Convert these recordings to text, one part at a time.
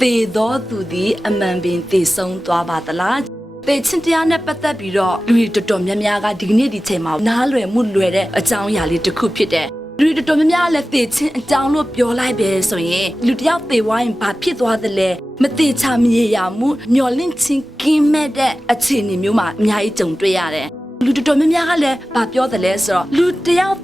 သေသောသူသည်အမှန်ပင်သေဆုံးသွားပါသလားသေချင်းတရားနဲ့ပတ်သက်ပြီးတော့လူတွေတော်တော်များများကဒီကနေ့ဒီချိန်မှာနားလွယ်မှုလွယ်တဲ့အကြောင်းအရာလေးတစ်ခုဖြစ်တဲ့လူတွေတော်တော်များများလည်းသေချင်းအကြောင်းလို့ပြောလိုက်ပဲဆိုရင်လူတစ်ယောက်သေသွားရင်ဘာဖြစ်သွားသလဲမသေးချာမရေရာမှုမျော်လင့်ခြင်းကင်းမဲ့တဲ့အခြေအနေမျိုးမှာအများကြီးကြုံတွေ့ရတယ်လူတော်တော်များများကလည်းဗာပြောတယ်လဲဆိုတော့လူတစ်ယောက်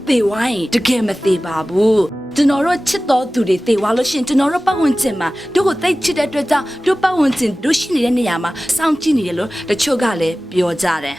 သေဝိုင်းတကယ်မသေးပါဘူး ကျွန်တော်တို့ချစ်တော်သူတွေသေသွားလို့ရှရင်ကျွန်တော်တို့ပတ်ဝန်းကျင်မှာတို့ကိုသိချစ်တဲ့အတွက်ကြောင့်တို့ပတ်ဝန်းကျင်တို့ရှိနေတဲ့နေရာမှာစောင့်ကြည့်နေရလို့တချို့ကလည်းပြောကြတယ်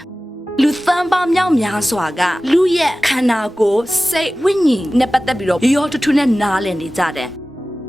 လူသန်းပေါင်းမြောက်များစွာကလူရဲ့ခန္ဓာကိုယ်စိတ်ဝိညာဉ်နဲ့ပတ်သက်ပြီးတော့ရောထူးထူးနဲ့နားလည်နေကြတယ်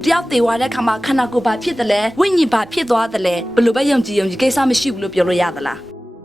တယောက်သေသွားတဲ့ခါမှာခန္ဓာကိုယ်ဘာဖြစ်တယ်လဲဝိညာဉ်ဘာဖြစ်သွားတယ်လဲဘယ်လိုပဲယုံကြည်ယုံကြည်ကိစ္စမရှိဘူးလို့ပြောလို့ရသလား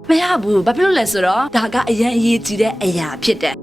မရဘူးဘာဖြစ်လို့လဲဆိုတော့ဒါကအရင်အရေးကြီးတဲ့အရာဖြစ်တယ်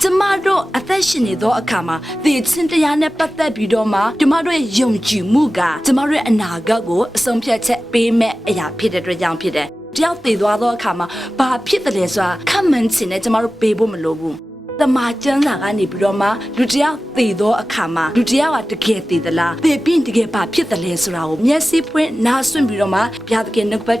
ကျမတို့အသက်ရှင်နေသောအခါမှာသေခြင်းတရားနဲ့ပတ်သက်ပြီးတော့မှကျမတို့ရဲ့ယုံကြည်မှုကကျမတို့ရဲ့အနာဂတ်ကိုအဆုံးဖြတ်ချက်ပေးမဲ့အရာဖြစ်တဲ့အတွက်ကြောင့်ဖြစ်တယ်တယောက်သေသွားသောအခါမှာဘာဖြစ်တယ်လဲဆိုတာခက်မှန်းချင်နဲ့ကျမတို့ပေးဖို့မလိုဘူးတမန်ကျမ်းစာကနေပြီးတော့မှလူတစ်ယောက်သေသောအခါမှာလူတစ်ယောက်ကတကယ်သေသလားသေပြီးတကယ်ဘာဖြစ်တယ်လဲဆိုတာကိုမျက်စိဖွင့်နားဆွင့်ပြီးတော့မှဘုရားသခင်နှုတ်ပတ်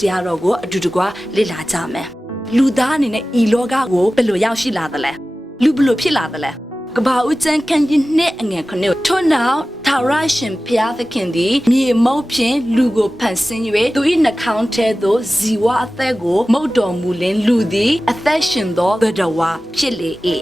တရားတော်ကိုအတူတကွလေ့လာကြမယ်လူသားအနေနဲ့ဤလောကကိုဘယ်လိုရောက်ရှိလာသလဲ လူဘယ်လိုဖြစ်လာသလဲကဘာဦးကျန်းခန်းကြီးနဲ့အငယ်ခနဲ့ထွန်းနောက်ထာဝရရှင်ဘုရားသခင်သည်မြေမုတ်ဖြင့်လူကိုဖန်ဆင်း၍သူ၏နှာခေါင်းထဲသို့ဇီဝအသက်ကိုမုတ်တော်မူလင်လူသည်အသက်ရှင်သောဗဒဝါဖြစ်လေ၏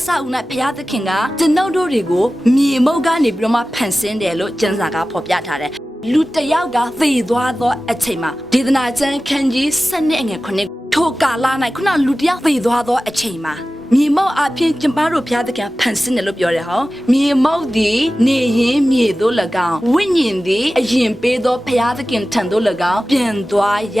ဆောက်နဲ့ဘုရားသခင်ကကျွန်ုပ်တို့တွေကိုမြေမုတ်ကနေပြီးတော့မှဖန်ဆင်းတယ်လို့ကျမ်းစာကဖော်ပြထားတယ်လူတစ်ယောက်ကသေသွားသောအချိန်မှာဒေသနာကျမ်းခန်းကြီး7နှစ်အငယ်9ထိုကာလ၌ခုနလူတစ်ယောက်သေသွားသောအချိန်မှာ မြေမောက်အဖြစ်ကျမတို့ဘုရားသခင်ဖန်ဆင်းတယ်လို့ပြောတယ်ဟောမြေမောက်သည်နေရင်မြေသို့၎င်းဝိညာဉ်သည်အရင်ပေးသောဘုရားသခင်ထံသို့၎င်းပြန်သွားရ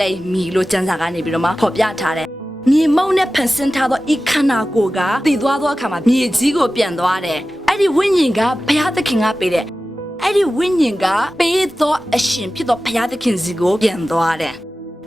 လိမ့်မည်လို့ကျမ်းစာကနေပြီးတော့မှဖော်ပြထားတယ်မြေမုံနဲ့ဖန်ဆင်းထားသောဤခန္ဓာကိုယ်ကတည်သွားသောအခါမှာမြေကြီးကိုပြန်သွားတယ်အဲ့ဒီဝိညာဉ်ကဘုရားသခင်ကပေးတယ်အဲ့ဒီဝိညာဉ်ကပေးသောအရှင်ဖြစ်သောဘုရားသခင်စီကိုပြန်သွားတယ်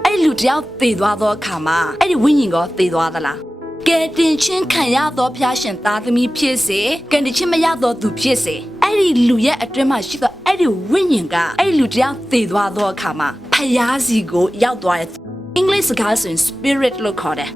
အဲ့ဒီလူတစ်ယောက်တည်သွားသောအခါမှာအဲ့ဒီဝိညာဉ်ကတည်သွားသလား ကဲတင်ချင်းခံရသောဖျားရှင်သားသမီးဖြစ်စေကံတင်ချင်းမရသောသူဖြစ်စေအဲ့ဒီလူရဲ့အတွင်းမှာရှိသောအဲ့ဒီဝိညာဉ်ကအဲ့ဒီလူတယောက်သေသွားသောအခါမှာဖျားစီကိုရောက်သွားတယ်အင်္ဂလိပ်စကားဆိုရင် spirit လို့ခေါ်တယ်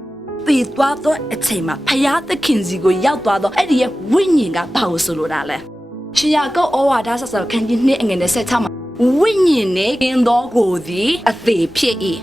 သေသွားသောအချိန်မှာဖျားသခင်စီကိုရောက်သွားသောအဲ့ဒီရဲ့ဝိညာဉ်ကဘာလို့ဆိုလိုတာလဲရှင်ယာကုတ်ဩဝါဒဆက်ဆက်ခန်းကြီးနှစ်အငယ်နဲ့ဆက်ချမှာဝိညာဉ်နဲ့ကင်းသောကိုယ်သည်အသေးဖြစ်၏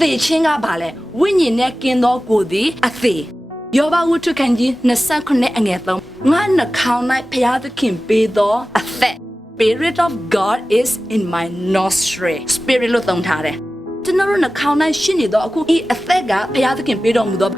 သေခြင်းကဘာလဲဝိညာဉ်နဲ့ကင်းသောကိုယ်သည်အသေး ယောဘဝတ္ထုခန်းကြီး29အငယ်3ငါနှခေါင်း၌ဘုရားသခင်ပေးသောအသက် Spirit of God is in my nostril Spirit လို့သုံးထားတယ်ကျွန်တော်တို့နှခေါင်း၌ရှိနေသောအခုဤအသက်ကဘုရားသခင်ပေးတော်မူသော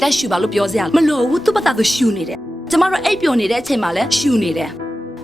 တက်ရှူပါလို့ပြောစရာမလိုဘူးသူ့ဘာသာသူရှူနေတယ်ကျမတို့အိပ်ပျော်နေတဲ့အချိန်မှာလည်းရှူနေတယ်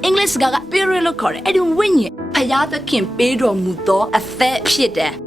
အင်္ဂလိပ်စကားက spirit လို့ခေါ်တယ်အဲ့ဒီဝိညာဉ်ဘုရားသခင်ပေးတော်မူသောအသက်ဖြစ်တယ်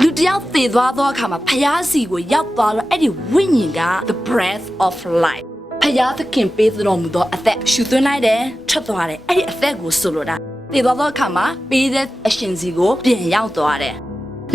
လူတယောက်သေသွားသောအခါမှာဖျားစီကိုရောက်သွားတော့အဲ့ဒီဝိညာဉ်က the breath of life ဖျားသခင်ပေးတော်မူသောအသက်ရှူသွင်းလိုက်တယ်ထွက်သွားတယ်အဲ့ဒီအသက်ကိုဆိုလိုတာသေသွားသောအခါမှာပေးတဲ့အရှင်စီကိုပြန်ရောက်သွားတယ်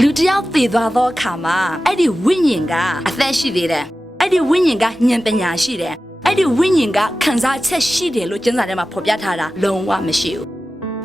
လူတယောက်သေသွားသောအခါမှာအဲ့ဒီဝိညာဉ်ကအသက်ရှိသေးတယ်အဲ့ဒီဝိညာဉ်ကဉာဏ်ပညာရှိတယ်အဲ့ဒီဝိညာဉ်ကခံစားချက်ရှိတယ်လို့ကျမ်းစာထဲမှာဖော်ပြထားတာလုံးဝမရှိဘူး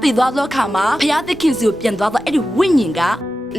သေသွားသောအခါမှာဘုရားသခင်စီကိုပြန်သွားတော့အဲ့ဒီဝိညာဉ်က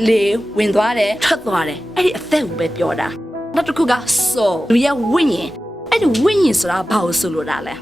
လေဝင်သွားတယ်ထွက်သွားတယ်အဲ့ဒီအသက်ကိုပဲပြောတာနောက်တစ်ခုက soul လူရဲ့ဝိညာဉ်အဲ့ဒီဝိညာဉ်ဆိုတာဘာလို့ဆိုလိုတာလဲ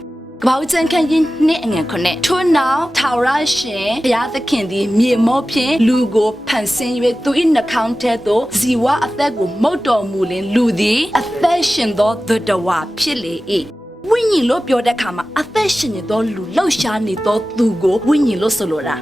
ကပောက်ကျန်ခန့်ကြီးနှစ်အငယ်ခုနှစ်ထို့နောက်ထာဝရရှင်ဘုရားသခင်သည်မြေမောဖြင့်လူကိုဖန်ဆင်း၍သူ၏နှာခေါင်းထဲသို့ဇီဝအသက်ကိုမုတ်တော်မူလင်လူသည်အသက်ရှင်သောသတ္တဝါဖြစ်လေ၏ဝိညာဉ်လို့ပြောတဲ့အခါမှာအသက်ရှင်နေသောလူလှုပ်ရှားနေသောသူကိုဝိညာဉ်လို့ဆိုလိုတာ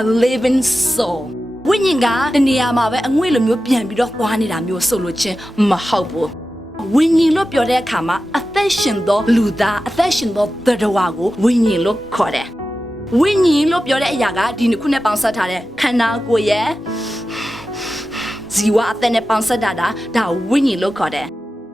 a living soul ဝိညာဉ်ကတနေရာမှာပဲအငွေ့လိုမျိုးပြန်ပြီးတော့သွားနေတာမျိုးဆိုလို့ချင်းမဟုတ်ဘူးဝိညာဉ်လို့ပြောတဲ့အခါမှာအသက်ရှင်သောလူသားအသက်ရှင်သောသတ္တဝါကိုဝိညာဉ်လို့ခေါ်တယ်ဝိညာဉ်လို့ပြောတဲ့အရာကဒီနှစ်ခုနဲ့ပေါင်းစပ်ထားတဲ့ခန္ဓာကိုယ်ရဲ့ဇီဝအသက်နဲ့ပေါင်းစပ်တာဒါဒါဝိညာဉ်လို့ခေါ်တယ်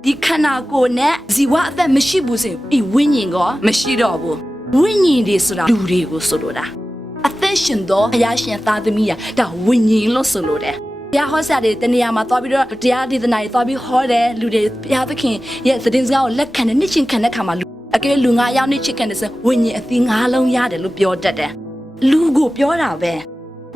ဒီခန္ဓာကိုယ်နဲ့ဇီဝအသက်မရှိဘူးဆိုရင်ဒီဝိညာဉ်ကမရှိတော့ဘူးဝိညာဉ်တွေဆိုတာလူတွေကိုဆိုလိုတာ အသက်ရှင်သောဘုရားရှင်သားသမီးရာဒါဝိညာဉ်လို့ဆိုလို့တယ်။တရားဟောဆရာတွေတနေရာမှာသွားပြီးတော့တရားဒေသနာတွေသွားပြီးဟောတယ်လူတွေဘုရားသခင်ရဲ့သတင်းစကားကိုလက်ခံတဲ့နှစ်ချင်းခံတဲ့ခါမှာလူအကယ်လူငါးယောက်နှစ်ချင်းခံတဲ့ဆိုဝိညာဉ်အသီးငါးလုံးရတယ်လို့ပြောတတ်တယ်။လူကိုပြောတာပဲ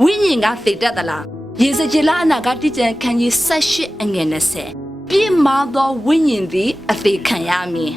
ဝိညာဉ်ကသေတတ်သလားရေစကြည်လာအနာကတိကျန်ခန်းကြီး78အငယ်20ပြင်းမာသောဝိညာဉ်သည်အသေးခံရမည်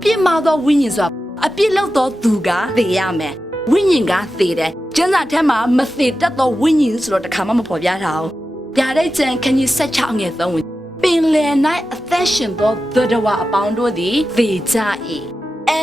ပြင်းမာသောဝိညာဉ်ဆိုတာအပြစ်လောက်သောသူကသေရမယ်ဝိညာဉ်ကသေတယ် ကျမ်းစာထဲမှာမသေတတ်သောဝိညာဉ်ဆိုတော့တစ်ခါမှမဖော်ပြထားဘူးပြတဲ့ကျန်ခန်းကြီး16အငယ်3ဝင်ပင်လယ်၌အသက်ရှင်သောသတ္တဝါအပေါင်းတို့သည်သေကြ၏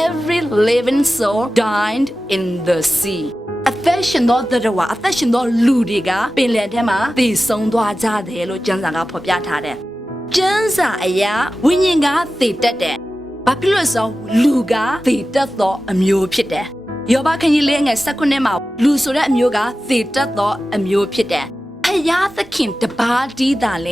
every living soul died in the sea အသက်ရှင်သောသတ္တဝါအသက်ရှင်သောလူတွေကပင်လယ်ထဲမှာသေဆုံးသွားကြတယ်လို့ကျမ်းစာကဖော်ပြထားတယ်။ကျမ်းစာအရာဝိညာဉ်ကသေတတ်တယ်။ဘာဖြစ်လို့လဲဆိုတော့လူကသေတတ်သောအမျိုးဖြစ်တယ်။ ယောဘခန်းကြီးလေးငယ်၁၉မှာလူဆိုတဲ့အမျိုးကသေတတ်သောအမျိုးဖြစ်တယ်။ဖယားသခင်တပါးတီးတာလ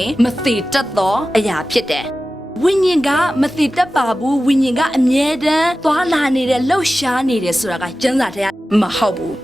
ည်းမသေတတ်သောအရာဖြစ်တယ်။ဝိညာဉ်ကမသိတတ်ပါဘူးဝိညာဉ်ကအမြဲတမ်းသွားလာနေတယ်လှုပ်ရှားနေတယ်ဆိုတာကကျမ်းစာထဲကမဟုတ်ဘူး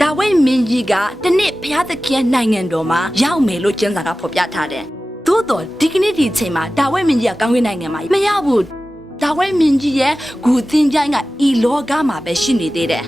ဒါဝိမင်းကြီးကတနေ့ဘုရားသခင်နိုင်ငံတော်မှာရောက်မယ်လို့ကျမ်းစာကဖော်ပြထားတယ်သို့တော့ဒီကနေ့ဒီအချိန်မှာဒါဝိမင်းကြီးကကောင်းကင်နိုင်ငံမှာမရောက်ဘူး ဒါဝိမင်းကြီးရဲ့ဂူသင်ချိုင်းကဤလောကမှာပဲရှိနေသေးတယ်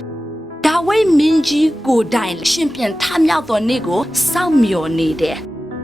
ဒါဝိမင်းကြီးကိုယ်တိုင်ရှင်ပြန်ထမြောက်သောနေ့ကိုစောင့်မျှော်နေတယ်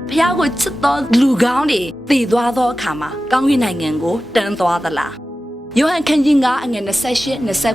ဖះကိုချစ်သောလူကောင်းတွေတည်သွားသောအခါမှာကောင်းကင်နိုင်ငံကိုတန်းသွားသလားယောဟန်ခန်းကြီး9အငယ်28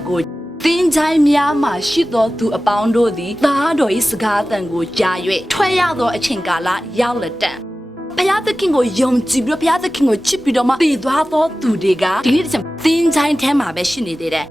29သင်ချိုင်းများမှရှိသောသူအပေါင်းတို့သည်သားတော်၏စကားအသံကိုကြား၍ထွက်ရသောအချိန်ကာလရောက်လက်တံ ဘုရားသခင်ကိုယုံကြည်ပြီးတော့ဘုရားသခင်ကိုချစ်ပြီးတော့မှတည်သွားသောသူတွေကဒီနေ့တစ်ချိန်သင်ချိုင်းထဲမှာပဲရှိနေသေးတယ်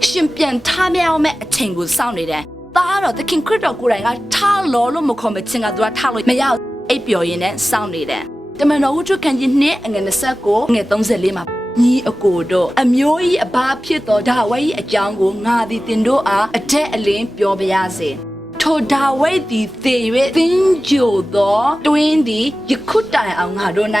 ရှင်ပြန်ထားမြောက်မဲ့အချိန်ကိုစောင့်နေတယ်သားတော်သခင်ခရစ်တော်ကိုယ်တိုင်ကထားလောလို့မခေါ်မချင်းကသူကထားလို့မရဘူးအိပ်ပျော်ရင်းနဲ့စောင့်နေတယ်။တမန်တော်ဝုဒ္ဓခန်းကြီးနှစ်အငယ်29ငယ်34မှာညီအကိုတို့အမျိုးကြီးအဘဖြစ်သောဒါဝိဒ်၏အကြောင်းကိုငါသည်တင်တို့အားအထက်အလင်းပြောပါရစေ။ ထိုဒါဝိဒ်သည်သေ၍သင်ကြိုသောတွင်းသည်ယခုတိုင်အောင်ငါတို့၌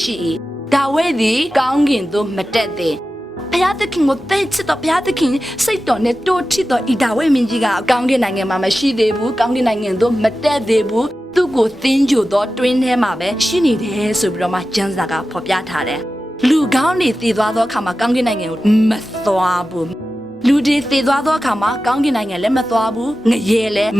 ရှိ၏။ဒါဝိဒ်သည်ကောင်းကင်သို့မတက်သေး။ဘုရားသခင်ကိုသိချစ်တော်ဘုရားသခင်စိတ်တော်နဲ့တိုးထစ်တော်ဤဒါဝိဒ်မင်းကြီးကကောင်းကင်နိုင်ငံမှာမရှိသေးဘူးကောင်းကင်နိုင်ငံသို့မတက်သေးဘူးသူ့ကိုသင်ကြိုသောတွင်းထဲမှာပဲရှိနေတယ်ဆိုပြီးတော့မှကျမ်းစာကဖော်ပြထားတယ်လူကောင်းတွေတည်သွားသောအခါမှာကောင်းကင်နိုင်ငံကိုမသွားဘူး လူတွေတည်သွားသောအခါမှာကောင်းကင်နိုင်ငံလည်းမသွားဘူးငရဲလည်း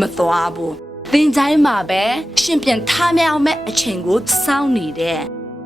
မသွားဘူးသင်ချိုင်းမှာပဲရှင်ပြန်ထားမြောက်မဲ့အချိန်ကိုစောင့်နေတယ်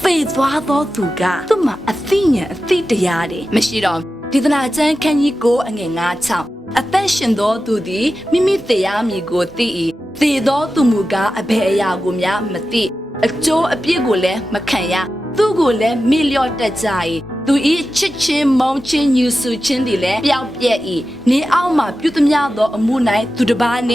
ပေသွားသောသူကသူ့မှာအသိဉာဏ်အသိတရားတွေမရှိတော့ဒီသနာကျမ်းခန်းကြီးကိုအငယ်9 6အသက်ရှင်သောသူသည်မိမိတရားမည်ကိုသိ၏သေသောသူမူကားအဘယ်အရာကိုများမသိအကျိုးအပြစ်ကိုလည်းမခံရသူကိုလည်းမေ့လျော့တတ်ကြ၏ သူဤချစ်ချင်းမုန်းချင်းညူဆူချင်းသည်လည်းပျောက်ပြက်၏နေအောက်မှပြုသမျှသောအမှု၌သူတစ်ပါးနှ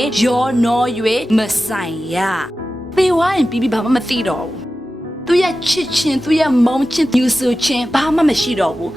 င့်ရောနော၍မဆိုင်ရသေဝိုင်းပြီးပြီးဘာမှမသိတော့ဘူးသူရဲ့ချစ်ချင်းသူရဲ့မုန်းချင်းညူဆူချင်းဘာမှမရှိတော့ဘူး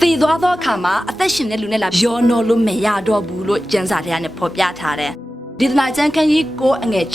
သေသွားသောအခါမှာအသက်ရှင်တဲ့လူနဲ့လာရောနောလို့မရတော့ဘူးလို့ကျမ်းစာထဲကနေဖော်ပြထားတယ်ဒေသနာကျမ်းခန်းကြီးကိုအငယ်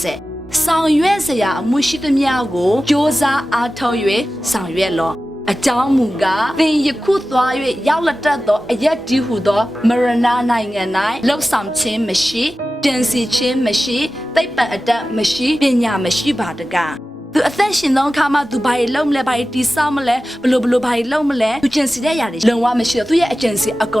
60ဆောင်ရွက်စရာအမှုရှိသမျှကိုစ조사အားထုတ်၍ဆောင်ရွက်လော့ အကြောင်းမူကားသင်ယခုသွား၍ရောက်လက်တတ်သောအရက်ဒီဟုသောမရဏနိုင်ငံ၌လှုပ်ဆောင်ခြင်းမရှိတင်စီခြင်းမရှိသိပ္ပံအတတ်မရှိပညာမရှိပါတကားသူအသက်ရှင်သောအခါမှာသူဘာတွေလုပ်မလဲဘာတွေတီးဆောက်မလဲဘလို့ဘလို့ဘာတွေလုပ်မလဲသူကျင်စီတဲ့ຢာတွေလုံဝမရှိတော့သူရဲ့အကျင်စီအကု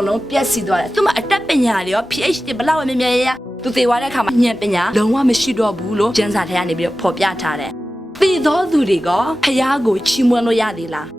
န်လုံးပြက်စီသွားတယ်သူမှအတတ်ပညာတွေရော PhD ဘလောက်ပဲမြဲမြဲရသူသေသွားတဲ့အခါမှာဉာဏ်ပညာလုံးဝမရှိတော့ဘူးလို့ကျမ်းစာထဲကနေပြီးတော့ဖော်ပြထားတယ်။သေသောသူတွေကဖះကိုချီးမွမ်းလို့ရသေးလား။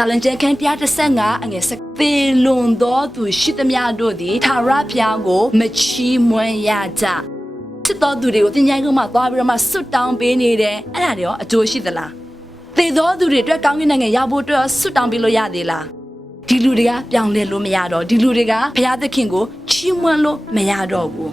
စာလံကျမ်းခန်း135အငယ်စသေလွန်သောသူရှိသမျှတို့သည်သာရဖះကို မချီးမွမ်းရကြ။ချစ်တော်သူတွေကိုသင်ချိုင်းကုန်းမှာသွားပြီးတော့မှဆွတ်တောင်းပေးနေတယ်။အဲ့ဒါတွေရောအကျိုးရှိသလား။သေသောသူတွေအတွက်ကောင်းကင်နိုင်ငံရောက်ဖို့အတွက်ဆွတ်တောင်းပေးလို့ရသေးလား။ဒီလူတွေကပြောင်းလဲလို့မရတော့ဒီလူတွေကဘုရားသခင်ကိုချီးမွမ်းလို့မရတော့ဘူး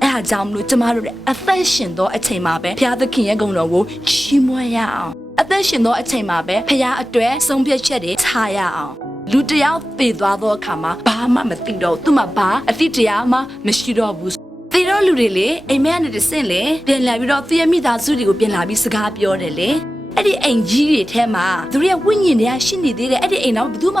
အဲ့ဒါကြောင့်မလို့ကျမတို့လည်းအသက်ရှင်သောအချိန်မှာပဲဘုရားသခင်ရဲ့ဂုဏ်တော်ကိုချီးမွမ်းရအောင် အသက်ရှင်သောအချိန်မှာပဲဘုရားအတွက်ဆုံးဖြတ်ချက်တွေချရအောင်လူတယောက်သေသွားသောအခါမှာဘာမှမသိတော့ဘူးသူမှဘာအသိတရားမှမရှိတော့ဘူးသေတော့လူတွေလေအိမ်မက်ကနေတဆင့်လေပြန်လာပြီးတော့သူရဲ့မိသားစုတွေကိုပြန်လာပြီးစကားပြောတယ်လေအဲ့ဒီအိမ်ကြီးတွေထဲမှာသူတို့ရဲ့ဝိညာဉ်တွေကရှိနေသေးတယ်အဲ့ဒီအိမ်တော့ဘယ်သူမှ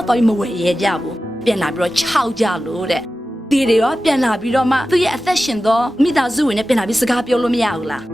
တော်ပြီးမဝယ်ရဲကြဘူးပြန်လာပြီးတော့ခြောက်ကြလို့တဲ့ဒီတွေရောပြန်လာပြီးတော့မှသူ့ရဲ့အသက်ရှင်သောမိသားစုဝင်နဲ့ပြန်လာပြီးစကားပြောလို့မရဘူးလား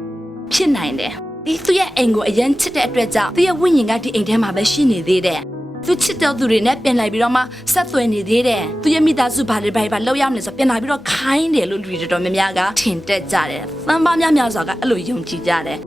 ဖြစ်နိုင်တယ် ဒီသူ့ရဲ့အိမ်ကိုအရင်ချစ်တဲ့အတွက်ကြောင့်သူ့ရဲ့ဝိညာဉ်ကဒီအိမ်ထဲမှာပဲရှိနေသေးတယ်သူချစ်တဲ့သူတွေနဲ့ပြင်လိုက်ပြီးတော့မှဆက်သွယ်နေသေးတယ်သူရဲ့မိသားစုဘာလဲဘာလဲဘာလောက်ရမလဲဆိုပြင်လာပြီးတော့ခိုင်းတယ်လို့လူတွေတော်တော်များများကထင်တတ်ကြတယ်သံပါများများစွာကအဲ့လိုယုံကြည်ကြတယ်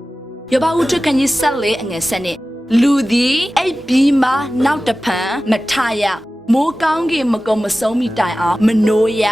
ယောဘဥထုခန်းကြီးဆက်လေအငယ်ဆက်နဲ့လူသည်အိပ်ပြီးမှနောက်တဖန်မထရမိုးကောင်းကင်မကုံမဆုံးမိတိုင်အောင်မနိုးရ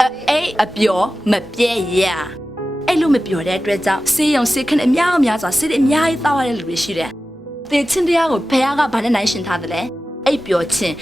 အိပ်အပျော်မပြဲရ အဲ့လိုမပြောတဲ့အတွက်ကြောင့်စေးရုံစေးခနဲ့အများအများစွာစေးတဲ့အများကြီးတောက်ရတဲ့လူတွေရှိတယ်။တေချင်းတရားကိုဘုရားကဘာနဲ့နိုင်ရှင်ထားတယ်လဲ။အိပ်ပျော်ခြင်း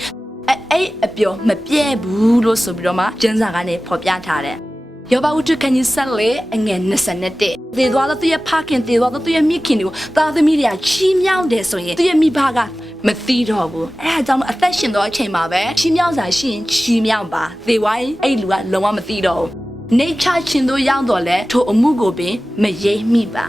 အဲအိပ်အပျော်မပြဲဘူးလို့ဆိုပြီးတော့မှကျမ်းစာကနေဖော်ပြထားတယ်။ယောဘဝတ္ထုခန်းကြီးဆက်လေအငယ်21သေသွားတော့သူရဲ့ဖခင်သေသွားတော့သူရဲ့မိခင်တွေကိုသားသမီးတွေကချီးမြှောက်တယ်ဆိုရင်သူရဲ့မိဘကမသိတော့ဘူးအဲဒါကြောင့်အသက်ရှင်တော့အချိန်မှာပဲချီးမြှောက်စာရှိရင်ချီးမြှောက်ပါသေဝိုင်းအဲ့လူကလုံးဝမသိတော့ဘူး နေချချင်းတို့ရောက်တော့လဲထိုအမှုကိုပင်မရိပ်မိပါ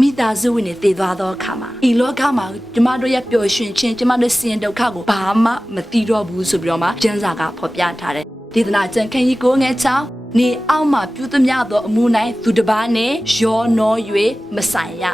မိသားစုဝင်တွေတည်သွားသောအခါမှာဤလောကမှာကျမတို့ရဲ့ပျော်ရွှင်ခြင်းကျမတို့စီရင်ဒုက္ခကိုဘာမှမသိတော့ဘူးဆိုပြီးတော့မှကျမ်းစာကဖော်ပြထားတယ်ဒေသနာကျမ်းခန်းကြီးကိုငယ်ချောင်းနေအောက်မှာပြုသမျှသောအမှု၌သူတစ်ပါးနဲ့ရောနော၍မဆိုင်ရ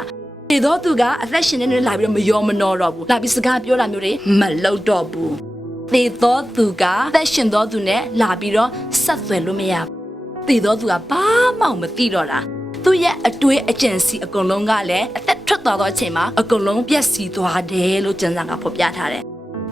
ဒီတော့သူကအသက်ရှင်နေနေလာပြီးတော့မယောမနှောတော့ဘူးလာပြီးစကားပြောတာမျိုးတွေမလုပ်တော့ဘူးသေသောသူကအသက်ရှင်သောသူနဲ့လာပြီးတော့ဆက်သွယ်လို့မရဘူး သေသောသူကဘာမှမသိတော့တာသူရဲ့အတွေးအကြံစီအကုန်လုံးကလည်းအသက်ထွက်သွားသောအချိန်မှာအကုန်လုံးပျက်စီးသွားတယ်လို့ကျမ်းစာကဖော်ပြထားတယ်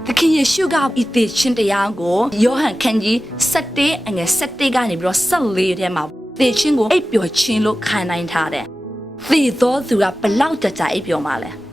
သခင်ယေရှုကဤသေခြင်းတရားကိုယောဟန်ခန်းကြီး7အငယ်7ကနေပြီးတော့14ထဲမှာသေခြင်းကိုအိပ်ပျော်ခြင်းလို့ခံနိုင်ထားတယ်။သေသောသူကဘလောက်တကြအိပ်ပျော်မှာလဲ။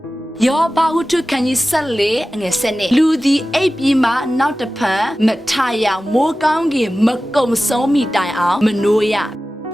ယောဘဝတ္ထုခန်းကြီး14အငယ်7နဲ့လူသည်အိပ်ပြီးမှနောက်တစ်ဖန်မထရမိုးကောင်းကင်မကုံဆုံးမိတိုင်အောင်မနိုးရ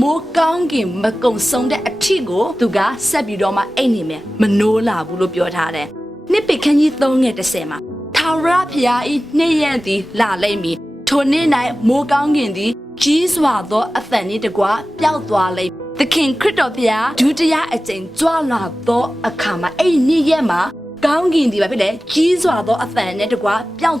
မိုးကောင်းကင်မကုံဆုံးတဲ့အထီကိုသူကဆက်ပြီးတော့မှအိတ်နေမယ်မနိုးလာဘူးလို့ပြောထားတယ်။နှစ်ပိခန်းကြီး3ငယ်30မှာထာဝရဘုရား၏နေ့ရက်သည်လာလိမ့်မည်ထိုနေ့၌မိုးကောင်းကင်သည်ကြီးစွာသောအသံနှင့်တကွပျောက်သွားလိမ့်မည်သ ခင်ခရစ်တော်ဘုရားဒုတိယအကြိမ်ကြွလာသောအခါမှာအဲ့ဒီနေ့ရက်မှာကောင်းကင်ဒီပါဖြစ်လေကြီးစွာသောအသံနဲ့တကွပျောက်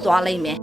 သွားလိမ့်မယ်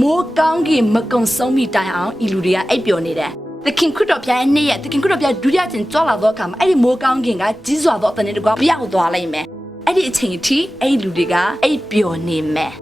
မိုးကောင်းကင်မကုံဆုံးမိတိုင်အောင်ဤလူတွေကအိပ်ပျော်နေတယ်သခင်ခရစ်တော်ဘုရားရဲ့နေ့ရက်သခင်ခရစ်တော်ဘုရားဒုတိယအကြိမ်ကြွလာသောအခါမှာအဲ့ဒီမိုးကောင်းကင်ကကြီးစွာသောအသံနဲ့တကွပျောက်သွားလိမ့်မယ်အဲ့ဒီအချိန်အထိအဲ့ဒီလူတွေကအိပ်ပျော်နေမယ်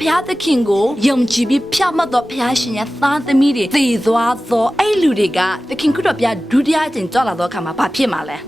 ဘုရားသခင်ကိုယုံကြည်ပြီးဖြောင့်မတ်သောဘုရားရှင်ရဲ့သားသမီးတွေတည်သွားသောအဲ့လူတွေကသခင်ခရစ်တော်ဘုရားဒုတိယအကြိမ်ကြွလာသောအခါမှာဘာဖြစ်မှာလဲ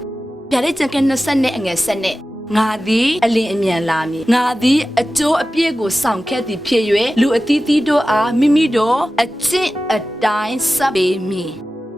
ဗျာဒိတ်ကျန်က20နဲ့အငယ်7နဲ့ငါသည်အလင်းအမြန်လာမည်ငါသည်အကျိုးအပြည့်ကိုဆောင်ခဲ့သည်ဖြစ်၍လူအသီးသီးတို့အားမိမိတို့အကျင့်အတိုင်းဆက်ပေးမည်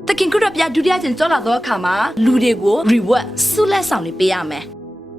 တခင်ခရစ်တော်ဘုရားဒုတိယကျင်ကြောလာသောအခါမှာလူတွေကို reward ဆုလက်ဆောင်တွေပေးရမယ်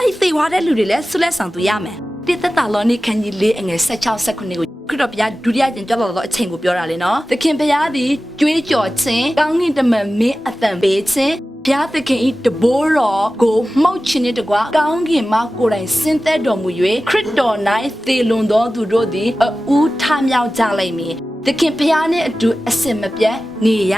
အဲ့ဒီသေသွားတဲ့လူတွေလည်းဆုလက်ဆောင်သူရမယ် တိသက်တာလောနိခန်းကြီးလေးအငယ်16 19ကိုခရစ်တော်ဘုရားဒုတိယကျင်ကြောလာသောအချိန်ကိုပြောတာလေနော်သခင်ဘုရားသည်ကြွေးကြော်ခြင်းကောင်းကင်တမန်မင်းအသံပေးခြင်းဘုရားသခင်ဤတဘိုးတော်ကိုမှုတ်ခြင်းနှင့်တကွကောင်းကင်မှကိုယ်တိုင်ဆင်းသက်တော်မူ၍ခရစ်တော်၌သေလွန်သောသူတို့သည်အူးထမြောက်ကြလိမ့်မည်သခင်ဘုရားနှင့်အတူအစင်မပြတ်နေရ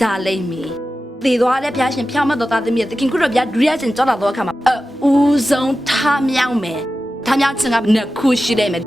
ကြလိမ့်မည်သေသွားတဲ့ဘုရားရှင်ဖျောက်မတ်တော်သားသမီးသခင်ခရစ်တော်ဘုရားဒုတိယကျင်ကြောလာသောအခါမှာအူးဆုံးထမြောက်မယ် ထမြောက်ခြင်းကနှစ်ခုရှိလိမ့်မယ်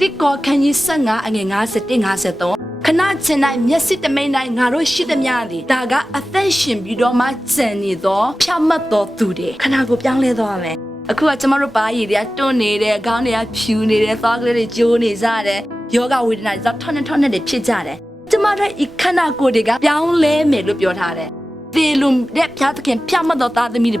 တိကောခန်းကြီး15အငယ်51 53ခဏချင်း၌မျက်စိတမိန်၌ငါတို့ရှိသမျှသည်ဒါကအသက်ရှင်ပြီးတော့မှကြံနေသောဖြောက်မတ်သောသူတွေခဏကိုပြောင်းလဲသွားမယ်အခုကကျမတို့ပါရည်တွေကတွန်းနေတယ်ခေါင်းတွေကဖြူနေတယ်သွားကလေးတွေကျိုးနေကြတယ်ယောဂဝေဒနာတွေတော့ထောင်းနေထောင်းနေတွေဖြစ်ကြတယ်ကျမတို့ဤခန္ဓာကိုယ်တွေကပြောင်းလဲမယ်လို့ပြောထားတယ် သေလုံတဲ့ဖျားသခင်ဖြောက်မတ်သောသားသမီးတွေ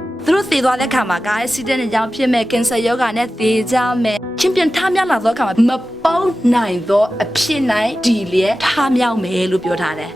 သူတို့သေသွားတဲ့ခါမှာကားအက်ဆီဒန့်နဲ့ကြောင့်ဖြစ်မဲ့ကင်ဆာယောဂါနဲ့သေကြမယ်ချင်းပြန်ထားမြောက်လာသောအခါမှာမပေါင်းနိုင်သောအဖြစ်နိုင်ဒီလျက်ထားမြောက်မယ်လို့ပြောထားတယ်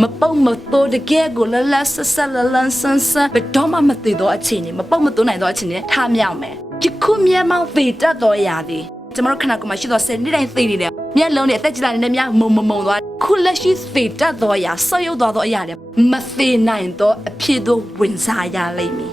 မပုတ်မတိုးတကယ်ကိုလလဆဆလလန်ဆန်ဆန်ဘယ်တော့မှမသိတော့အချိန်နေမပုတ်မတိုးနိုင်တော့အချိန်နေထားမြောက်မယ်ဒီခုမြဲမောင်သေတတ်တော်ရာသည်ကျမတို့ခဏကမှရှိတော့ဆယ်နေ့တိုင်းသိနေတယ်မျက်လုံးနဲ့အသက်ကြီးလာနေတဲ့မြမုံမမုံသွားခုလက်ရှိသေတတ်တော်ရာဆော့ရုပ်သွားသောအရာတွေ မသေနိုင်တော့အဖြစ်သို့ဝင်စားရလိမ့်မည်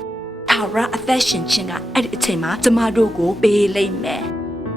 ထာဝရအသက်ရှင်ခြင်းကအဲ့ဒီအချိန်မှာကျမတို့ကိုပေးလိမ့်မယ်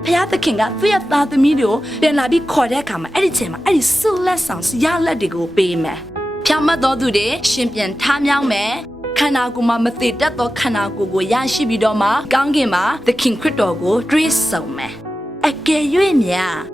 ဖျားသခင်ကသူ့ရဲ့သားသမီးတွေကိုပြန်လာပြီးခေါ်တဲ့အခါမှာအဲ့ဒီချိန်မှာအဲ့ဒီဆုလက်ဆောင်ရလက်တွေကိုပေးမယ်။ဖြောင့်မတ်တော်သူတွေရှင်ပြန်ထားမြောင်းမယ်။ခန္ဓာကိုယ်မှာမသေးတတ်သောခန္ဓာကိုယ်ကိုရရှိပြီးတော့မှကောင်းကင်မှာသခင်ခရစ်တော်ကိုတွေးဆုံမယ်။အကယ်၍များဖြောင့်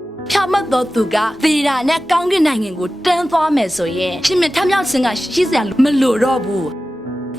မတ်တော်သူကသေတာနဲ့ကောင်းကင်နိုင်ငံကိုတန်းသွားမယ်ဆိုရင်ရှင်ပြန်ထားမြောင်းခြင်းကရှိစရာမလိုတော့ဘူး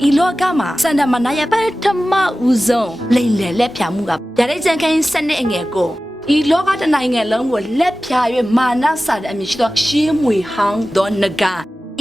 ။ဤလောကမှာစန္ဒမနာယပထမဦးဆုံးလိမ်လည်လက်ဖြာမှုကဗျာဒိတ်ကြံခိုင်းစနစ်အငယ်ကိုဤလောကတစ်နိုင်ငံလုံးကိုလက်ဖြာ၍မာနဆာတဲ့အမည်ရှိသောရှေးမွေဟောင်းသောနဂါ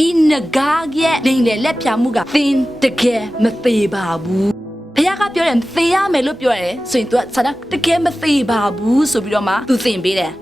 ဤနဂါရဲ့လိန်လေလက်ဖြာမှုကသင်တကယ်မသေးပါဘူးဘုရားကပြောတယ်သေရမယ်လို့ပြောတယ်ဆိုရင် तू ဆာတကယ်မသေးပါဘူးဆိုပြီးတော့မှ तू သင်ပေးတယ်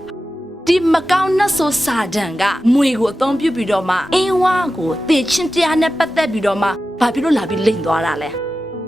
ဒီမကောင်းနှဆိုးစာဒံကမွေကိုအသုံးပြုပြီးတော့မှအင်းဝါကိုတေချင်းတရားနဲ့ပတ်သက်ပြီးတော့မှဘာဖြစ်လို့လာပြီးလိန်သွားတာလဲ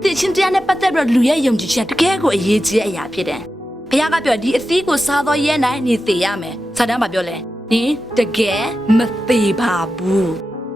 တေချင်းတရားနဲ့ပတ်သက်ပြီးတော့လူရဲ့ယုံကြည်ခြင်းတကယ်ကိုအရေးကြီးတဲ့အရာဖြစ်တယ်ဘုရားကပြောဒီအသီးကိုစားတော့ရဲနိုင်နေသေးရမယ်စာဒံမှာပြောလဲနင်တကယ်မသေးပါဘူး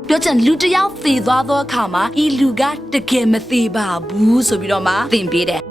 ပြောချင်လူတစ်ယောက်သေသွားသောအခါမှာဤလူကတကယ်မသေးပါဘူးဆိုပြီးတော့မှသင်ပေးတယ်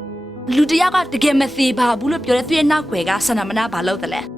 လူတစ်ယောက်ကတကယ်မသေးပါဘူးလို့ပြောတဲ့သူရဲ့နောက်ွယ်ကဆန္ဒမနာဘာလုပ်တယ်လဲ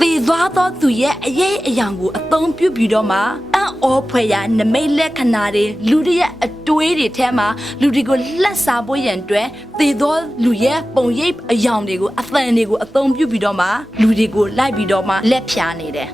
သေသွားသောသူရဲ့အရေးအယောင်ကိုအသုံးပြုပြီးတော့မှအံ့ဩဖွယ်ရာနမိတ်လက္ခဏာတွေလူတွေရဲ့အတွေးတွေထဲမှာလူတွေကိုလှက်စားဖို့ရန်အတွက်သေသောလူရဲ့ပုံရိပ်အယောင်တွေကိုအသံတွေကိုအသုံးပြုပြီးတော့မှလူတွေကိုလိုက်ပြီးတော့မှလက်ဖြာနေတယ်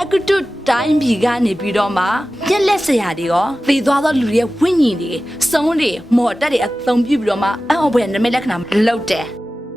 အကတုတိုင်းပြည်ကနေပြီးတော့မှပြက်လက်စရာတွေရောသေသွားသောလူတွေရဲ့ဝိညာဉ်တွေစုံးတွေမော်တက်တွေအသုံးပြုပြီးတော့မှအံ့ဩဖွယ်ရာနမိတ်လက္ခဏာလောက်တယ်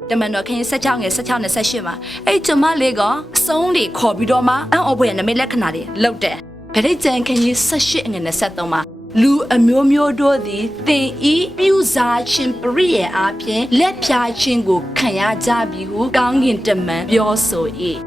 တမန်တော်ခရင်16ငယ်16နဲ့18မှာအဲ့ကျမလေးကအဆုံးတွေခေါ်ပြီးတော့မှအံ့ဩဖွယ်နမိတ်လက္ခဏာတွေလုပ်တယ်ဗရိတ်ကျန်ခရင်18ငယ်23မှာလူအမျိုးမျိုးတို့သည်သင်ဤပြုစားခြင်းပရိယေအားဖြင့်လက်ဖြာခြင်းကိုခံရကြပြီဟုကောင်းကင်တမန်ပြောဆို၏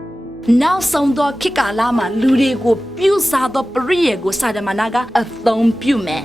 နောက်ဆုံးသောခေတ်ကာလမှာလူတွေကိုပြုစားသောပရိယေကိုစာဒမနာကအသုံးပြုမယ်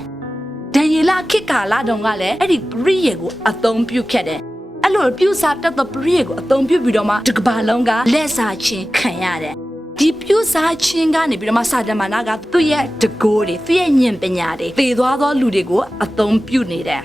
ဒံယေလခေတ်ကာလတုန်းကလည်းအဲ့ဒီပရိယေကိုအသုံးပြုခဲ့တယ် အဲ့လိုပြုစားတတ်တဲ့ပရိယေကိုအသုံးပြုပြီးတော့မှဒီကဘာလုံးကလက်စားချင်းခံရတယ်ဒီပြုစားချင်းကနေပြီးတော့မှစာတမနာကသူ့ရဲ့တကိုးတွေသူ့ရဲ့ဉာဏ်ပညာတွေသေသွားသောလူတွေကိုအသုံးပြုနေတယ်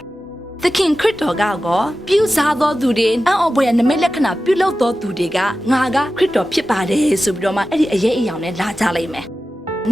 သခင်ခရစ်တော်ကကောပြုစားသောသူတွေအံ့ဩဖွယ်နမိတ်လက္ခဏာပြုလုပ်သောသူတွေကငါကခရစ်တော်ဖြစ်ပါတယ်ဆိုပြီးတော့မှအဲ့ဒီအရေးအယောင်နဲ့လာကြလိမ့်မယ်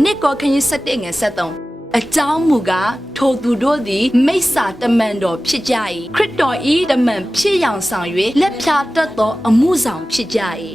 နစ်ကောခရင်7ငယ်73 အကြောင်းမူကားထိုသူတို့သည်မိစ္ဆာတမန်တော်ဖြစ်ကြ၏ခရစ်တော်ဤတမန်ဖြစ်ရောင်ဆောင်၍လက်ဖြာတတ်သောအမှုဆောင်ဖြစ်ကြ၏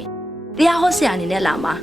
တရားဟောဆရာအနေနဲ့လာမှာ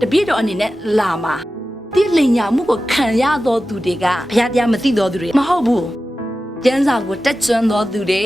တပည့်တော်အနေနဲ့လာမှာဒီလိန်ညာမှုကိုခံရသောသူတွေကဘုရားတရားမသိသောသူတွေမဟုတ်ဘူးကျမ်းစာကိုတက်ကျွမ်းသောသူတွေ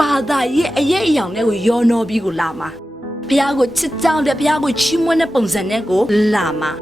ပါတာရဲ့အရေးအယောင်တွေကိုယောနောပြီးကိုလာမှာဘုရားကိုချစ်ကြောင်းတဲ့ဘုရားကိုချီးမွမ်းတဲ့ပုံစံနဲ့ကိုလာမှာ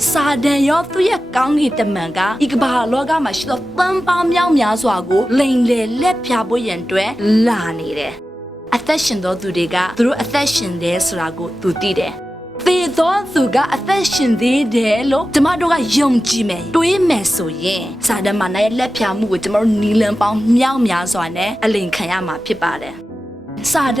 စာဒန်ရောသူ့ရဲ့ကောင်းကင်တမန်ကဤကမ္ဘာလောကမှာရှိသောတန်ပေါင်းမြောက်များစွာကိုလိန်လေလက်ဖြာဖို့ရန်အတွက်လာနေတယ်။အသက်ရှင်သောသူတွေကသူတို့အသက်ရှင်တယ်ဆိုတာကိုသူသိတယ်။သေသောသူကအသက်ရှင်သေးတယ်လို့ကျမတို့ကယုံကြည်မယ်တွေးမယ်ဆိုရင်စာဒန်မနာရဲ့လက်ဖြာမှုကိုကျမတို့နီလန်ပေါင်းမြောက်များစွာနဲ့အလိန်ခံရမှာဖြစ်ပါတယ်။စာဒ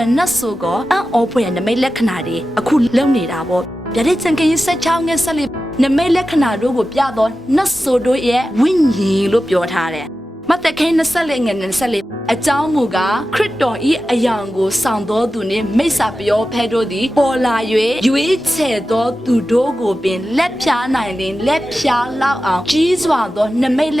န်နတ်ဆိုကအံ့ဩဖွယ်နမိတ်လက္ခဏာတွေအခုလုံနေတာပေါ့ဗျာဒိတ်စံကရင်ဆက်ချောင်းငယ်ဆက်လေး နမိတ်လက္ခဏာတို့ကိုပြတော့နတ်ဆိုတို့ရဲ့ဝိညာဉ်လို့ပြောထားတယ်မတ်တခိန်24ငယ်24အကြောင်းမူကားခရစ်တော်ဤအယောင်ကိုဆောင်တော်သူနှင့်မိစ္ဆာပြောဖဲတို့သည်ပေါ်လာ၍ရွေးချယ်သောသူတို့ကိုပင်လက်ဖြားနိုင်လင်လက်ဖြားလောက်အောင်ကြီးစွာသောနမိတ်လ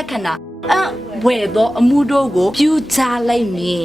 က္ခဏာအံ့ဝယ်သောအမှုတို့ကိုပြုကြလိုက်မည်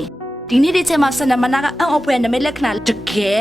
ဒီနေ့ဒီချိန်မှာဆန္ဒမနာကအံ့ဩဖွယ်နမိတ်လက္ခဏာတကယ်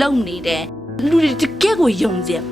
လုံနေတယ်လူတွေတကယ်ကိုယုံကြည်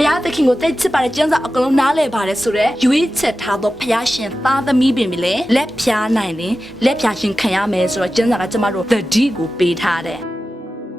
ဘုရားသခင်ကိုတိတ်ချစ်ပါတယ်ကျမ်းစာအကလုံးနားလည်ပါတယ်ဆိုတော့ရွေးချက်ထားသောဘုရားရှင်သားသမီးပင်ပြီလေလက်ဖြားနိုင်ရင်လက်ဖြားရှင်ခံရမယ်ဆိုတော့ကျမ်းစာကကျမတို့သတိကိုပေးထားတယ်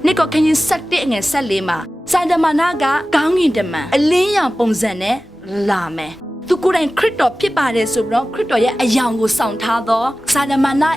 နိကောခရင်7ငွေ14မှာစန္ဒမနာကကောင်းကင်တမန်အလင်းရောင်ပုံစံနဲ့လာမယ်သူကိုယ်တိုင်ခရစ်တော်ဖြစ်ပါတယ်ဆိုပြီးတော့ခရစ်တော်ရဲ့အယောင်ကိုဆောင်ထားသောစန္ဒမနာ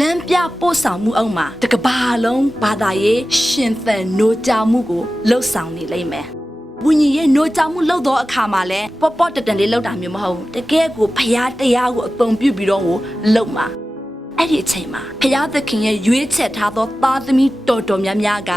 လမ်းပြပို့ဆောင်မှုအောက်မှာတကဘာလုံးဘာသာရေးရှင်သန်နိုးကြမှုကိုလှုပ်ဆောင်နေလိမ့်မယ်။ ဝိညာဉ်ရဲ့နိုးကြမှုလှုပ်သောအခါမှာလဲပေါ့ပေါ့တတန်လေးလှုပ်တာမျိုးမဟုတ်ဘူး။တကယ်ကိုဖရားတရားကိုအပုံပြုပြီးတော့ကိုလှုပ်မှာ။အဲ့ဒီအချိန်မှာဖရားသခင်ရဲ့ရွေးချယ်ထားသောသားသမီးတော်တော်များများက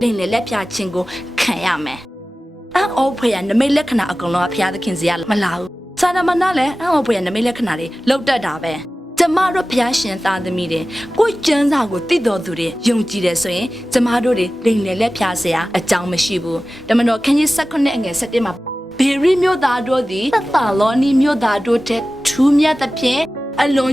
လင်လေလက်ပြခြင်းကိုခံရမယ်။အံ့ဩဖွယ်ရနမိတ်လက္ခဏာအကုန်လုံးကဖရားသခင်စီကမလာဘူး။စာနမနာလည်းအံ့ဩဖွယ်ရနမိတ်လက္ခဏာတွေလှုပ်တတ်တာပဲ။ ကျမတို့ဖျားရှင်သားသမီးတွေကိုယ်ကျမ်းစာကိုသိတော်သူတွေယုံကြည်တယ်ဆိုရင်ကျမတို့တွေလိမ်လည်လက်ဖျားစရာအကြောင်းမရှိဘူး။တမန်တော်ခန်းကြီး16အငယ်17မှာဘေရိမြို့သားတို့သည်သက်သာလောနီမြို့သားတို့ထက်ထူးမြတ်သဖြင့်အလွန်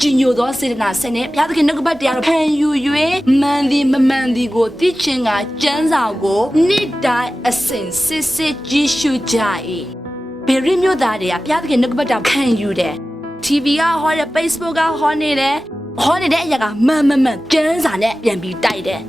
ကြည်ညိုသောစေတနာဆင်းနဲ့ဘုရားသခင်နှုတ်ကပတ်တရားကိုခံယူ၍မှန်သည်မမှန်သည်ကိုသိခြင်းကကျမ်းစာကိုနေ့တိုင်းအစဉ်စစ်စစ်ကြည့်ရှုကြ၏ဘေရိမြို့သားတွေကဘုရားသခင်နှုတ်ကပတ်တရားကိုခံယူတယ် TV ကဟောတယ် Facebook ကဟောနေတယ်ဟောနေတဲ့အရာကမှန်မှန်မှန်ကျန်းစာနဲ့ပြန်ပြီးတိုက်တယ်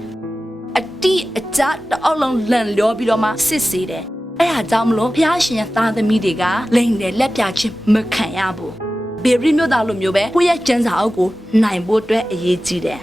အတိအကြတအောက်လုံးလန်လျောပြီးတော့မှစစ်စေတယ်အဲ့ဒါကြောင့်မလို့ဘုရားရှင်ရဲ့သားသမီးတွေကလိန်တယ်လက်ပြချင်းမခံရဘူးဘေရီမျိုးသားလိုမျိုးပဲကိုယ့်ရဲ့ကျန်းစာအုပ်ကိုနိုင်ဖို့အတွက်အရေးကြီးတယ်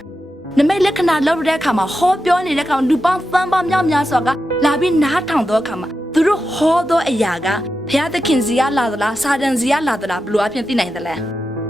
နမိတ်လက္ခဏာလောက်တဲ့အခါမှာဟောပြောနေတဲ့အခါမှာလူပေါင်းသန်းပေါင်းများများစွာကလာပြီးနားထောင်တော့အခါမှာသူတို့ဟောသောအရာက ဘုရားသခင်စီကလာသလားစာတန်စီကလာသလားဘယ်လိုအဖြစ်သိနိုင်သလဲ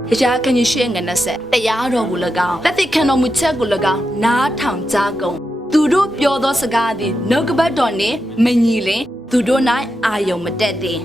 ဟေရှာခဏရှိငနဲ့ဆက်တရားတော်ကို၎င်းလက်သိခံတော်မူချက်ကို၎င်းနားထောင်ကြကုန်သူတို့ပြောသောစကားသည်နှုတ်ကပတ်တော်နှင့်မညီလင်သူတို့၌အာယုံမတက်သည်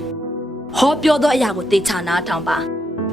ဟောပြောသောအရာကိုသေချာနားထောင်ပါ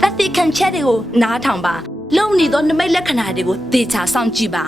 လက်သိခံချက်တွေကိုနားထောင်ပါလုံနေသောနမိတ်လက္ခဏာတွေကိုသေချာစောင့်ကြည့်ပါ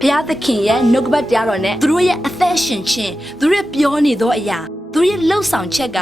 ဘုရားသခင်ရဲ့နှုတ်ကပတ်တရားတော်နဲ့သူတို့ရဲ့အသက်ရှင်ခြင်းသူတို့ရဲ့ပြောနေသောအရာသူတို့ရဲ့လှုပ်ဆောင်ချက်က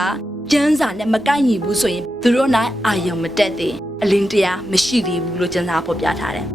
ကျမ်းစာနဲ့မကိုက်ညီဘူးဆိုရင်သူတို့၌အာယုံမတက်သေးအလင်းတရားမရှိသေးဘူးလို့ကျမ်းစာဖော်ပြထားတယ်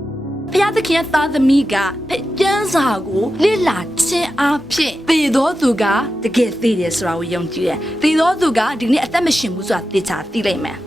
ဘုရားသခင်ရဲ့သားသမီးကကျမ်းစာကိုလေ့လာခြင်းအဖြစ်သေသောသူကတကယ်သေတယ်ဆိုတာကိုယုံကြည်တယ်သေသောသူကဒီနေ့အသက်မရှင်ဘူးဆိုတာသိချာသိလိုက်မယ်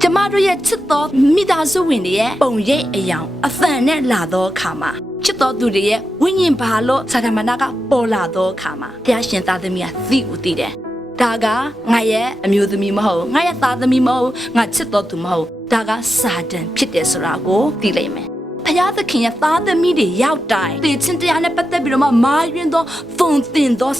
ကျမတို့ရဲ့ချစ်တော်မိသားစုဝင်တွေရဲ့ပုံရိပ်အယောင်အဖန်နဲ့လာသောအခါမှာချစ်တော်သူတွေရဲ့ဝိညာဉ်ဘာလို့စာတမဏကပေါ်လာသောအခါမှာဘုရားရှင်သားသမီးကသိကိုသိတယ် ဒါကငါရဲ့အမျိုးသမီးမဟုတ်ငါရဲ့သားသမီးမဟုတ်ငါချစ်တော်သူမဟုတ်ဒါကစာတန်ဖြစ်တယ်ဆိုတာကိုသိလိုက်မယ်ဖျားသခင်ရဲ့သားသမီးတွေရောက်တိုင်းသေချင်းတရားနဲ့ပတ်သက်ပြီးတော့မှမာယွင်းသောသုံတင်သော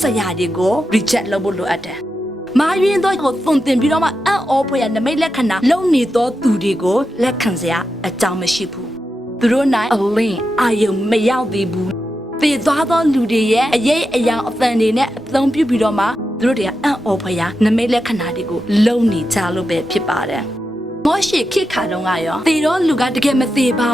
ဆရာတွေကို reject လုပ်ဖို့လိုအပ်တယ်။မာယွင်းသောကိုသုံတင်ပြီးတော့မှအံ့ဩဖွယ်ရနမိတ်လက္ခဏာလုံနေသောသူတွေကိုလက်ခံစရာအကြောင်းမရှိဘူး။သူတို့နိုင်အလင်းအာယုံမရောက်သေးဘူး။သေသွားသောလူတွေရဲ့အရေးအယောင်အသံတွေနဲ့အသုံးပြုပြီးတော့မှ သူတို့တွေကအံ့ဩဖွယ်ရနမိတ်လက္ခဏာတွေကိုလုံနေကြလို့ပဲဖြစ်ပါတယ်။မောရှိခိခါတုံးကရောသေတော့လူကတကယ်မသေးပါ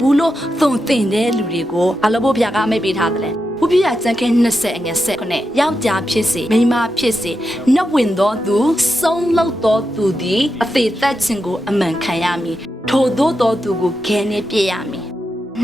ဘူးလို့သုံတင်တဲ့လူတွေကိုအလဘို့ဖျားကမိတ်ပေးထားတယ်လေဘုပြရစံခဲ20အငယ်ဆက်ခုနဲ့ယောက်ျားဖြစ်စေမိန်းမဖြစ်စေနှုတ်ဝင်သောသူဆုံးလောက်သောသူသည်အသေးသက်ခြင်းကိုအမှန်ခံရမည်ထို့သောသောသူကိုခဲနဲ့ပြည့်ရမည်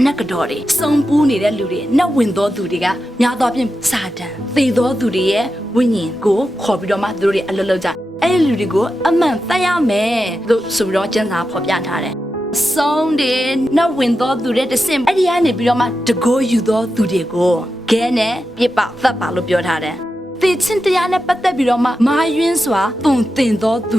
နက်ကတော်တွေစုံပူးနေတဲ့လူတွေနှက်ဝင်သောသူတွေကများသောဖြင့်စာတန်သေသောသူတွေရဲ့ဝိညာဉ်ကိုခေါ်ပြီးတော့မှသူတို့တွေအလွတ်လောက်ကြအဲ့ဒီလူတွေကိုအမှန်သက်ရမယ်လို့ဆိုပြီးတော့ကျမ်းစာဖော်ပြထားတယ်။ဆုံးတယ်နှုတ်ဝင်သောသူတွေတစင်အဲ့ဒီကနေပြီးတော့မှတကိုးယူသောသူတွေကိုခဲနဲ့ပြစ်ပသတ်ပါလို့ပြောထားတယ်။သေချင်းတရားနဲ့ပတ်သက်ပြီးတော့မှမာယွင်းစွာတုံတင်သောသူ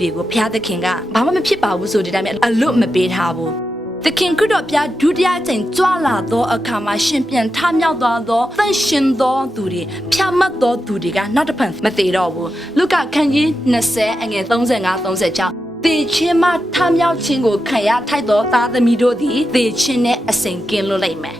တွေကိုဘုရားသခင်ကဘာမှမဖြစ်ပါဘူးဆိုတဲ့တိုင်းအလွတ်မပေးထားဘူး။ သခင်ခရစ်တော်ပြဒုတိယကျိန်ကြွလာသောအခါမှာရှင်ပြန်ထမြောက်သွားသောသန့်ရှင်သောသူတွေဖြာမတ်သောသူတွေကနောက်တစ်ဖန်မသေးတော့ဘူးလုကခန်းကြီး20အငယ်35 36သေခြင်းမှထမြောက်ခြင်းကိုခံရထိုက်သောသားသမီးတို့သည်သေခြင်းနဲ့အစဉ်ကင်းလွတ်လိုက်မယ်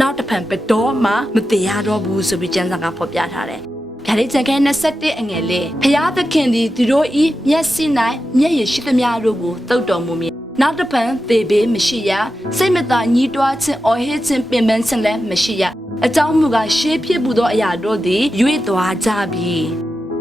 နောက်တစ်ဖန်ဘတော်မှမသေးရတော့ဘူးဆိုပြီးကျမ်းစာကဖော်ပြထားတယ်ဗျာဒိတ်ကျန်ခဲ21အငယ်လေးဖျားသခင်သည်သူတို့ဤမျက်စိ၌မျက်ရည်ရှိသမျှတို့ကိုတုတ်တော်မူမည် နောက်တစ်ပံသေဘေးမရှိရစိတ်မသာညှိတွားခြင်းအော်ဟစ်ခြင်းပင်ပန်းခြင်းလည်းမရှိရအကြောင်းမူကားရှေးဖြစ်ပူသောအရာတို့သည်ရွေ့သွားကြပြီ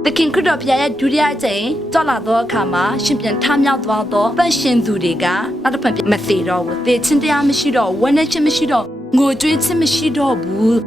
သခင်ခရစ်တော်ဘုရားရဲ့ဒုတိယအကြိမ်ကြွလာသောအခါမှာရှင်ပြန်ထမြောက်သွားသောတန်ရှင်သူတွေကနောက်တစ်ဖက်မသေးတော့ဘူးသေခြင်းတရားမရှိတော့ဝမ်းနည်းခြင်းမရှိတော့ငိုကြွေးခြင်းမရှိတော့ဘူး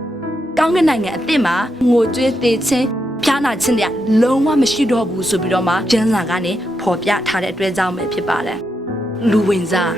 ကောင်းကင်နိုင်ငံအစ်စ်မှာငိုကြွေးသေးခြင်းဖျားနာခြင်းတရားလုံးဝမရှိတော့ဘူးဆိုပြီးတော့မှကျမ်းစာကနေဖော်ပြထားတဲ့အတွက်ကြောင့်ပဲဖြစ်ပါတယ် လူဝင်စား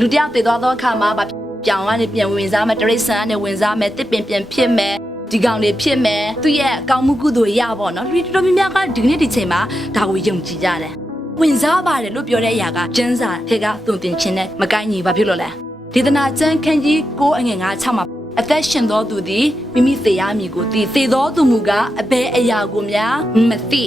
လူတယောက်တည်သွားသောအခါမှာဗပြောင်ကနေပြန်ဝင်စားမယ်တရိษံကနေဝင်စားမယ်တစ်ပင်ပြန်ဖြစ်မယ်ဒီကောင်တွေဖြစ်မယ်သူရဲ့အကောင်မှုကုသိုလ်ရပါတော့လူတော်များများကဒီနေ့ဒီချိန်မှာဒါကိုယုံကြည်ကြတယ်ဝင်စားပါတယ်လို့ပြောတဲ့အရာကကျန်းစာထေကသွန်သင်ခြင်းနဲ့မကိုင်းညီဘာဖြစ်လို့လဲဒေသနာကျမ်းခန်းကြီး9အငယ်9 6မှာအသက်ရှင်သောသူသည်မိမိသေရမည်ကိုသိသေသောသူမူကားအဘဲအရာကိုများမသိ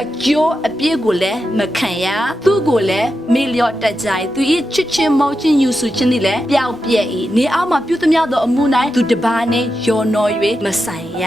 အကျိုးအပြည့်ကိုလည်းမခံရသူ့ကိုလည်းမေလျော့တက်ကြိုင်သူ၏ချစ်ချင်းမောချင်းယူဆခြင်းသည်လည်းပျောက်ပြက်၏နေအောင်မှာပြုသမျှသောအမှု၌သူတပါးနှင့်ယော်တော်၍မဆိုင်ရ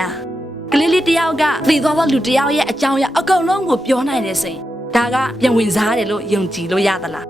ကလေးလေးတယောက်ကသေသွားသောလူတယောက်ရဲ့အကြောင်းအရာအကုန်လုံးကိုပြောနိုင်တယ်ဆိုရင်ဒါကပြန်ဝင်စားတယ်လို့ယုံကြည်လို့ရသလား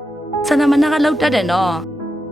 ဆန္ဒမနာကလောက်တတ်တယ်နော်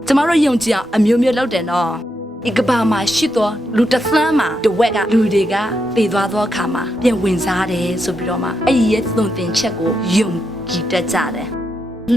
ကျမတို့ယုံကြည်အောင်အမျိုးမျိုးလောက်တယ်နော် ဒီကဘာမှာရှိသောလူတစ်သန်းမှာတဝက်ကလူတွေကတည်သွားသောအခါမှာပြန်ဝင်စားတယ်ဆိုပြီးတော့မှအဲ့ဒီရဲ့သွန်သင်ချက်ကိုယုံကြည်တတ်ကြတယ်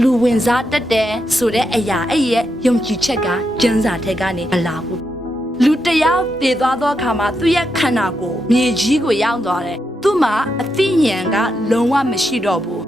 လူဝင်စားတတ်တယ်ဆိုတဲ့အရာအဲ့ဒီရဲ့ယုံကြည်ချက်ကကျန်းစာထက်ကနေမလာဘူးလူတယောက်တည်သွားသောအခါမှာသူ့ရဲ့ခန္ဓာကိုယ်မြေကြီးကိုရောက်သွားတယ်သူ့မှာအသိဉာဏ်ကလုံးဝမရှိတော့ဘူး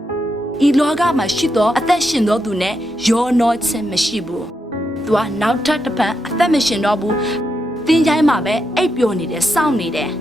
ဤလောကမှာရှိသောအသက်ရှင်သောသူနဲ့ယောနောခြင်းမရှိဘူး သူကနောက်ထပ်တစ်ပတ်အသက်မရှင်တော့ဘူးတင်းချိုင်းမှာပဲအိပ်ပျော်နေတယ်စောင့်နေတယ်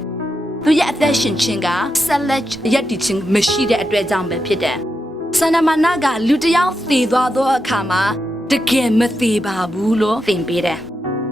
သူရဲ့အသက်ရှင်ခြင်းကဆက်လက်ရက်တည်ခြင်းမရှိတဲ့အတွက်ကြောင့်ပဲဖြစ်တယ်ဆန္ဒမနာကလူတစ်ယောက်သေသွားသောအခါမှာတကယ်မသေးပါဘူးလို့သင်ပေးတယ်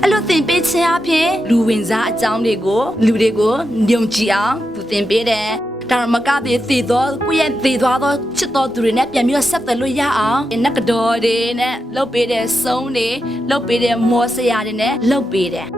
အဲ့လိုသင်ပေးခြင်းအပြင်လူဝင်စားအကြောင်းတွေကိုလူတွေကိုညုံကြည်အောင်သူသင်ပေးတယ် ဒါရမကတဲ့သေသောကိုယ့်ရဲ့သေသွားသောချစ်တော်သူတွေနဲ့ပြန်ပြီးတော့ဆက်သွယ်လို့ရအောင်နက်ကတော်တွေနဲ့လှုပ်ပေးတဲ့ဆုံးတွေလှုပ်ပေးတဲ့မောဆရာတွေနဲ့လှုပ်ပေးတယ်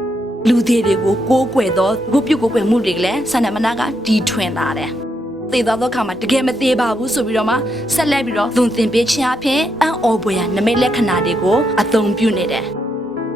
လူသေးတွေကိုကိုးကွယ်သောကိုပြုတ်ကိုးကွယ်မှုတွေကလည်းဆန္ဒမနာကတီထွင်လာတယ်သေသွားသောအခါမှာတကယ်မသေးပါဘူးဆိုပြီးတော့မှဆက်လက်ပြီးတော့သွန်သင်ပေးခြင်းအပြင်အံ့ဩဖွယ်ရာနမိတ်လက္ခဏာတွေကိုအသုံးပြုနေတယ်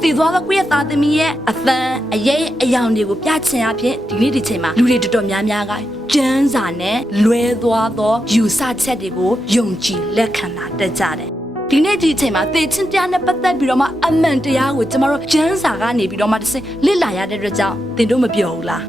တည်သွားသောကိုယ့်ရဲ့သားသမီးရဲ့အသံအရေးအယောင်တွေကိုပြချင်အဖြစ်ဒီနေ့ဒီချိန်မှာလူတွေတော်တော်များများကကျမ်းစာနဲ့လွဲသွားသောယူဆချက်တွေကိုယုံကြည်လက်ခံတာတက်ကြတယ်ဒီနေ့ဒီချိန်မှာသေချင်းတရားနဲ့ပတ်သက်ပြီးတော့မှအမှန်တရားကိုကျမတို့ကျမ်းစာကနေပြီးတော့မှတစ်စလစ်လာရတဲ့အတွက်ကြောင့်သင်တို့မပြောဘူးလား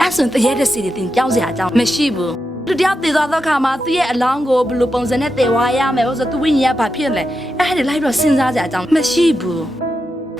အဲ့ဆိုရင်တရေတဲ့စီတွေသင်ကြောက်စရာအကြောင်းမရှိဘူးလူတယောက်တည်သွားသောအခါမှာသူ့ရဲ့အလောင်းကိုဘယ်လိုပုံစံနဲ့တည်ဝါရမယ်လို့ဆိုသူဝိညာဉ်ကဘာဖြစ်လဲအဲ့ဒါလိုက်ပြီးတော့စဉ်းစားကြအကြောင်းမရှိဘူး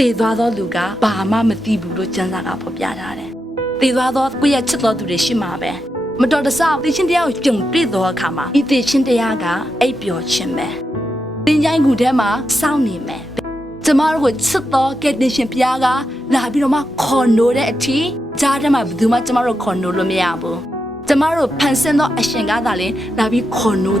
သေသွားသောလူကဘာမှမသိဘူးလို့ကျမ်းစာကဖော်ပြထားတယ်။သေသွားသောကိုယ့်ရဲ့ချစ်တော်သူတွေရှိမှာပဲ။မတော်တဆသေခြင်းတရားကိုကြုံတွေ့သောအခါမှာဤသေခြင်းတရားကအိပ်ပျော်ခြင်းပဲ။သင်ချိုင်းကူထဲမှာစောင့်နေမယ်။ကျမတို့ကိုချစ်တော်ကယ်တင်ရှင်ဘုရားကလာပြီးတော့မှခေါ်နိုးတဲ့အထိကြားထဲမှာဘယ်သူမှကျမတို့ခေါ်နိုးလို့မရဘူး။ ကျမတို့ဖန်ဆင်းသောအရှင်ကားသာလင်လာပြီးခေါ်နိုး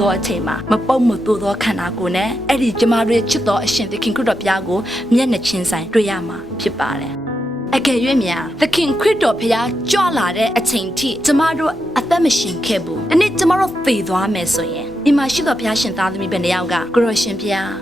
သောအချိန်မှာမပုတ်မတိုးသောခန္ဓာကိုယ်နဲ့အဲ့ဒီကျမတို့ရဲ့ချစ်တော်အရှင်သခင်ခရစ်တော်ဘုရားကိုမျက်နှာချင်းဆိုင်တွေ့ရမှာဖြစ်ပါတယ်။အကယ်၍များသခင်ခရစ်တော်ဘုရားကြွလာတဲ့အချိန်ထိကျမတို့အသက်မရှင်ခဲ့ဘူး။ဒီနေ့ကျမတို့သေသွားမယ်ဆိုရင်ဒီမှာရှိတော်ဘုရားရှင်သားသမီးဘယ်နှယောက်ကကိုရရှင်ဘုရား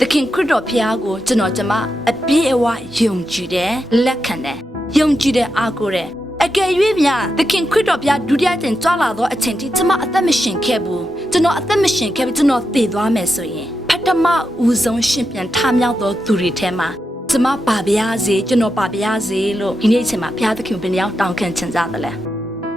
သခင်ခရစ်တော်ဘုရားကိုကျွန်တော်ကျမအပြည့်အဝယုံကြည်တယ်လက်ခံတယ်ယုံကြည်တဲ့အားကိုးတယ် အကယ်၍များသခင်ခရစ်တော်ဘုရားဒုတိယကျင်ကြွလာသောအချိန်ထိကျွန်မအသက်မရှင်ခဲ့ဘူးကျွန်တော်အသက်မရှင်ခဲ့ဘူးကျွန်တော်သေသွားမယ်ဆိုရင်ပထမဦးဆုံးရှင်ပြန်ထမြောက်သောသူတွေထဲမှာကျွန်မပါပြားစေကျွန်တော်ပါပြားစေလို့ဒီနေ့အချိန်မှာဘုရားသခင်ဘယ်နှယောက်တောင်းခံချင်ကြသလဲ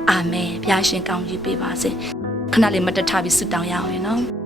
အာမင်ဘုရားရှင်ကောင်းကြီးပေးပါစေခဏလေးမတ်တထားပြီးဆုတောင်းရအောင်နော်